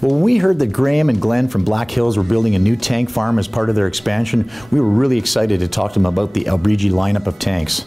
Well, when we heard that Graham and Glenn from Black Hills were building a new tank farm as part of their expansion, we were really excited to talk to them about the Albrigi lineup of tanks.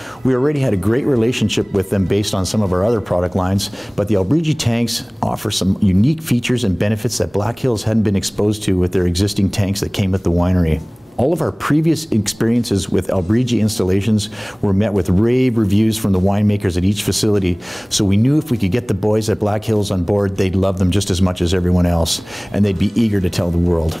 We already had a great relationship with them based on some of our other product lines, but the Albrigi tanks offer some unique features and benefits that Black Hills hadn't been exposed to with their existing tanks that came with the winery. All of our previous experiences with Albrigi installations were met with rave reviews from the winemakers at each facility, so we knew if we could get the boys at Black Hills on board, they'd love them just as much as everyone else, and they'd be eager to tell the world.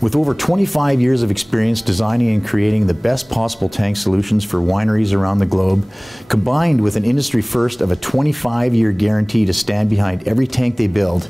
With over 25 years of experience designing and creating the best possible tank solutions for wineries around the globe, combined with an industry first of a 25 year guarantee to stand behind every tank they build,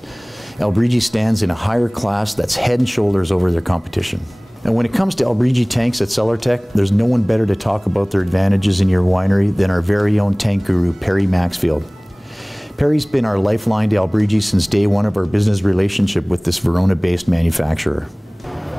Albrigi stands in a higher class that's head and shoulders over their competition. And when it comes to Albrigi tanks at Cellar-Tek, there's no one better to talk about their advantages in your winery than our very own tank guru, Perry Maxfield. Perry's been our lifeline to Albrigi since day one of our business relationship with this Verona-based manufacturer.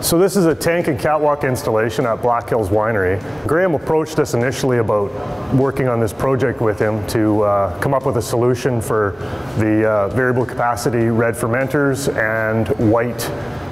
So this is a tank and catwalk installation at Black Hills Winery. Graham approached us initially about working on this project with him to uh, come up with a solution for the uh, variable capacity red fermenters and white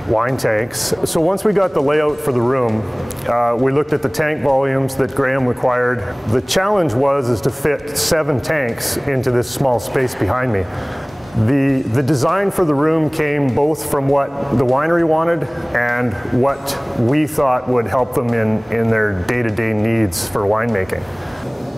wine tanks. So once we got the layout for the room, uh, we looked at the tank volumes that Graham required. The challenge was is to fit seven tanks into this small space behind me. The, the design for the room came both from what the winery wanted and what we thought would help them in, in their day-to-day -day needs for winemaking.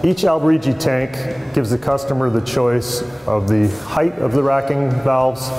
Each Albrigi tank gives the customer the choice of the height of the racking valves,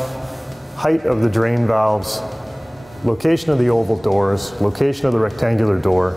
height of the drain valves, location of the oval doors, location of the rectangular door.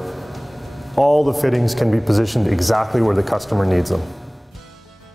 All the fittings can be positioned exactly where the customer needs them.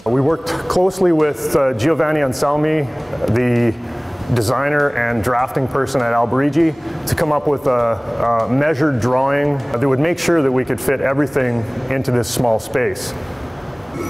We worked closely with uh, Giovanni Anselmi, the designer and drafting person at Albrigi, to come up with a, a measured drawing that would make sure that we could fit everything into this small space.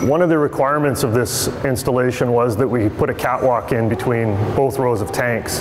One of the requirements of this installation was that we put a catwalk in between both rows of tanks.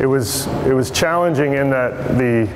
It was, it was challenging in that the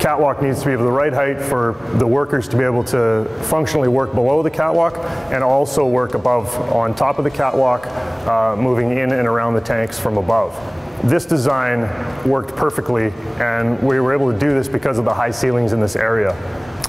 catwalk needs to be of the right height for the workers to be able to functionally work below the catwalk and also work above on top of the catwalk, uh, moving in and around the tanks from above. This design worked perfectly and we were able to do this because of the high ceilings in this area.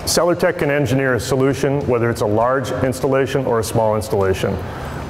Cellar-Tek can engineer a solution whether it's a large installation or a small installation.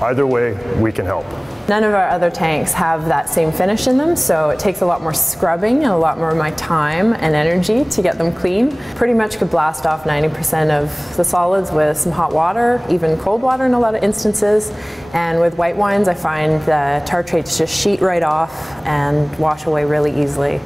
Either way, we can help. None of our other tanks have that same finish in them, so it takes a lot more scrubbing and a lot more of my time and energy to get them clean. Pretty much could blast off 90% of the solids with some hot water, even cold water in a lot of instances. And with white wines, I find the tartrates just sheet right off and wash away really easily.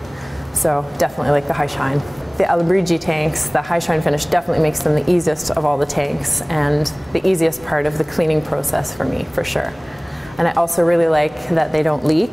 So definitely like the high shine the Albrigi tanks, the high shine finish definitely makes them the easiest of all the tanks and the easiest part of the cleaning process for me, for sure. And I also really like that they don't leak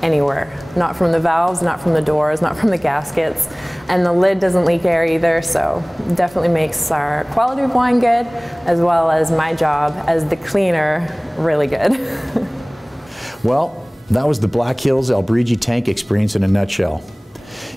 anywhere. Not from the valves, not from the doors, not from the gaskets. And the lid doesn't leak air either, so definitely makes our quality of wine good, as well as my job as the cleaner really good. well, that was the Black Hills Albrigi tank experience in a nutshell.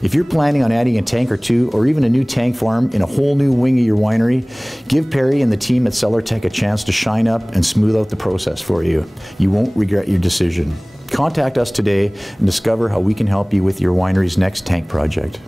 If you're planning on adding a tank or two, or even a new tank farm in a whole new wing of your winery, give Perry and the team at Cellar-Tek a chance to shine up and smooth out the process for you. You won't regret your decision. Contact us today and discover how we can help you with your winery's next tank project.